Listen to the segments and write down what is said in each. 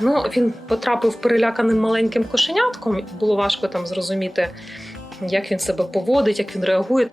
Ну, він потрапив переляканим маленьким кошенятком. і Було важко там зрозуміти, як він себе поводить, як він реагує.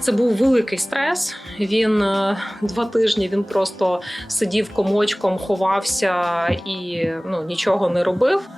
Це був великий стрес. Він е, два тижні він просто сидів комочком, ховався і ну, нічого не робив.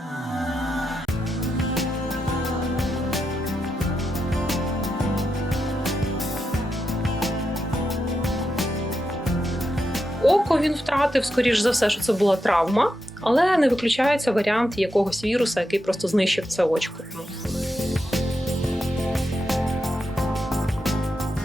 Око він втратив, скоріш за все, що це була травма, але не виключається варіант якогось віруса, який просто знищив це очко.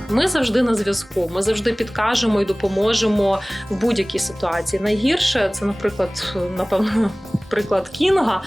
Ми завжди на зв'язку. Ми завжди підкажемо і допоможемо в будь-якій ситуації. Найгірше це, наприклад, напевно, приклад Кінга,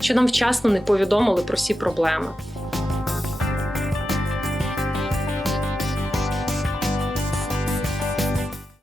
що нам вчасно не повідомили про всі проблеми.